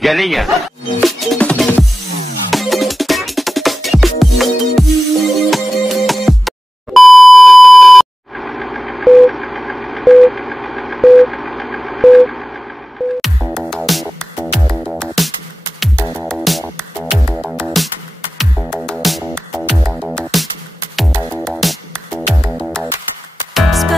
Ya, niña.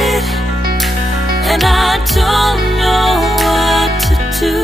Distracted, and I don't know what to do.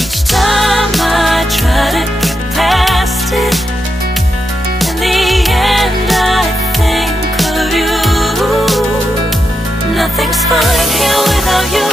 Each time I try to get past it, in the end I think of you. Nothing's fine here without you.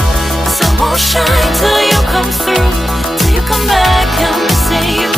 The sun won't shine till you come through, till you come back. I'm missing you.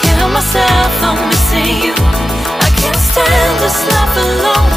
Can't help myself, I'm missing you. I can't stand this life alone.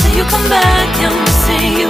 Till you come back, I'm missing you.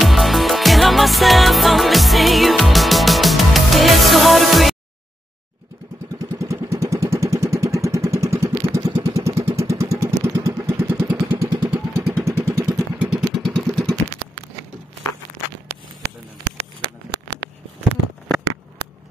Can't help myself, I'm missing you. It's so hard to breathe.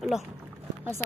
Alo, asa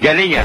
ya, niña.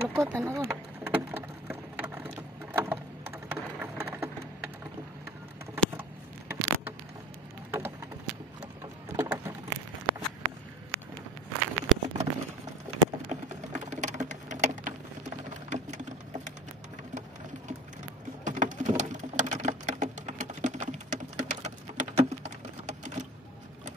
Lokot, ano ko?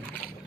Amen.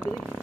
Lupad diri.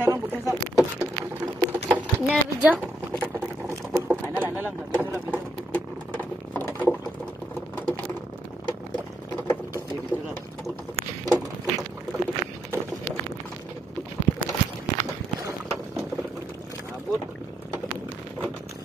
sarong putih sah. Ini bijak. jo? Ayolah, ayolah, ayolah, bijak. ayolah, ayolah. Thank you.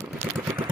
Dito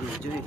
Cuy, cuy.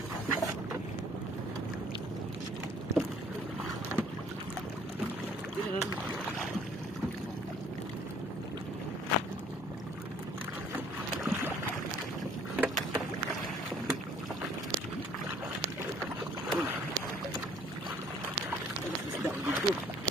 Ini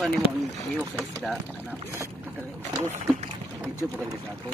apa ni mau niok saya sudah nak terus hijau bukan di satu.